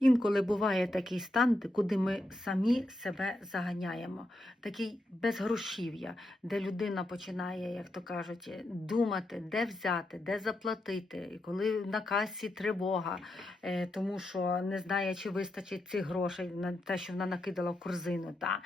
Інколи буває такий стан, куди ми самі себе заганяємо. Такий безгрошів'я, де людина починає, як то кажуть, думати, де взяти, де заплатити, і коли на касі тривога, е, тому що не знає, чи вистачить цих грошей на те, що вона накидала в корзину. Та.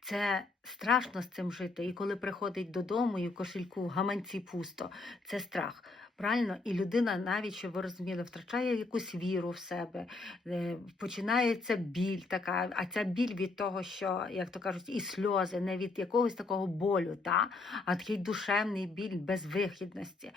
Це страшно з цим жити. І коли приходить додому і в кошельку в гаманці пусто, це страх. Правильно, і людина, навіть щоб ви розуміли, втрачає якусь віру в себе, е, починається біль така, а ця біль від того, що, як то кажуть, і сльози, не від якогось такого болю, та? а такий душевний біль безвихідності.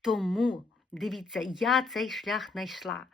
Тому дивіться, я цей шлях знайшла.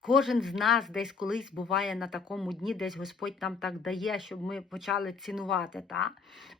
Кожен з нас десь колись буває на такому дні, десь Господь нам так дає, щоб ми почали цінувати. Та?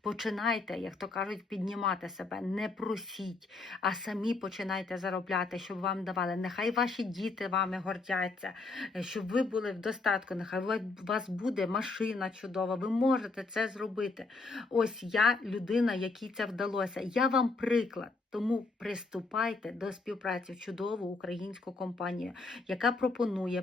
Починайте, як то кажуть, піднімати себе, не просіть, а самі починайте заробляти, щоб вам давали. Нехай ваші діти вами гордяться, е, щоб ви були в достатку, нехай у вас буде машина чудова, ви можете це зробити. Ось я людина, якій це вдалося. Я вам приклад. Тому приступайте до співпраці в чудову українську компанію, яка пропонує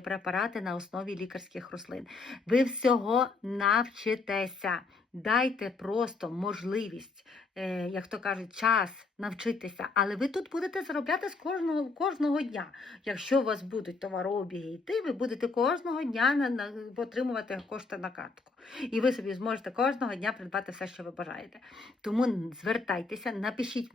препарати на основі лікарських рослин. Ви всього навчитеся. Дайте просто можливість, е, як то кажуть, час навчитися, але ви тут будете заробляти з кожного, кожного дня. Якщо у вас будуть товарообіги йти, ви будете кожного дня на, на, отримувати кошти на картку. І ви собі зможете кожного дня придбати все, що ви бажаєте. Тому звертайтеся, напишіть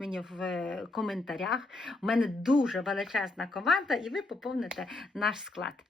мені в е, коментарях. У мене дуже величезна команда, і ви поповните наш склад.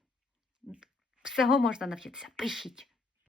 Всього можна навчитися. Пишіть.